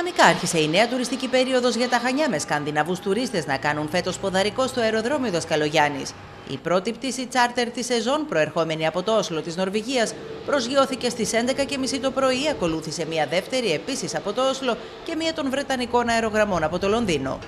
Δυναμικά άρχισε η νέα τουριστική περίοδος για τα Χανιά με σκανδιναβούς τουρίστες να κάνουν φέτος ποδαρικό στο αεροδρόμιο Δασκαλογιάννης. Η πρώτη πτήση τσάρτερ της σεζόν, προερχόμενη από το Όσλο της Νορβηγίας, προσγειώθηκε στις 11.30 το πρωί, ακολούθησε μια δεύτερη επίσης από το Όσλο και μια των Βρετανικών αερογραμμών από το Λονδίνο.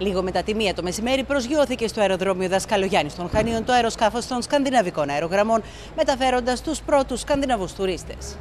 Λίγο μετά τη μία το μεσημέρι προσγειώθηκε στο αεροδρόμιο Δασκαλογιάννης των Χανίων το αεροσκάφος των σκανδιναβικών αερογραμμών, μεταφέροντας τους πρώτους σκανδιναβούς τουρίστες.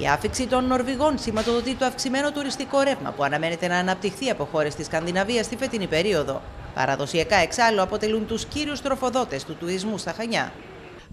Η άφηξη των Νορβηγών σηματοδοτεί το αυξημένο τουριστικό ρεύμα που αναμένεται να αναπτυχθεί από χώρες της Σκανδιναβίας στη φετινή περίοδο. Παραδοσιακά εξάλλου αποτελούν τους κύριους τροφοδότες του τουρισμού στα Χανιά.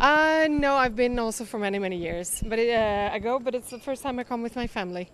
Uh, no, I've been also for many, many years but it, uh, ago, but it's the first time I come with my family.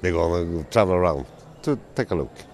We're going to travel around to take a look.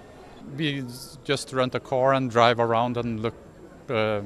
We just rent a car and drive around and look uh,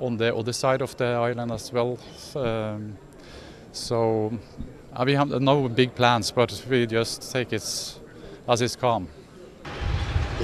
on the other side of the island as well. Um, so uh, we have no big plans, but we just take it as it's calm.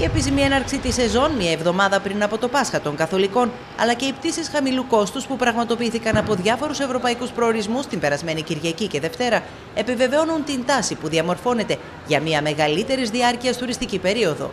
Η επίσημη έναρξη της σεζόν μια εβδομάδα πριν από το Πάσχα των Καθολικών, αλλά και οι πτήσεις χαμηλού κόστους που πραγματοποιήθηκαν από διάφορους ευρωπαϊκούς προορισμούς την περασμένη Κυριακή και Δευτέρα, επιβεβαιώνουν την τάση που διαμορφώνεται για μια μεγαλύτερης διάρκειας τουριστική περίοδο.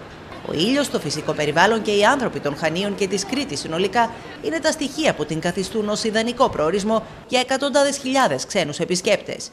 Ο ήλιος, το φυσικό περιβάλλον και οι άνθρωποι των Χανίων και της Κρήτης συνολικά είναι τα στοιχεία που την καθιστούν ως ιδανικό προορισμό για εκατοντάδες χιλιάδες ξένους επισκέπτες.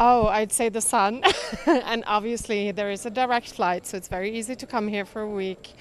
Oh, I'd say the sun. and obviously, there is a direct flight, so it's very easy to come here for a week.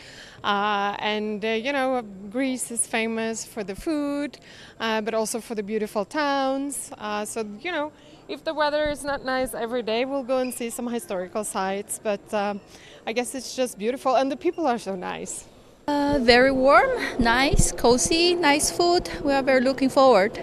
Uh, and, uh, you know, Greece is famous for the food, uh, but also for the beautiful towns. Uh, so, you know, if the weather is not nice every day, we'll go and see some historical sites. But um, I guess it's just beautiful, and the people are so nice. Uh, very warm, nice, cozy, nice food. We are very looking forward.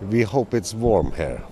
We hope it's warm here.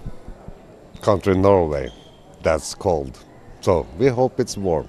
Country Norway, that's cold. So we hope it's warm.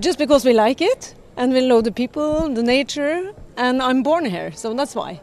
just because we like it and we know the people, the nature, and I'm born here, so that's why.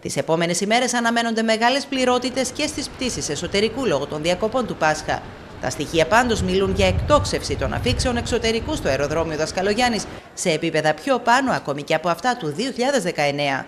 Τις επόμενες ημέρες αναμένονται μεγάλες πληρότητες και στις πτήσεις εσωτερικού λόγω των διακοπών του Πάσχα. Τα στοιχεία πάντως μιλούν για εκτόξευση των αφήξεων εξωτερικού στο αεροδρόμιο Δασκαλογιάννης σε επίπεδα πιο πάνω ακόμη και από αυτά του 2019.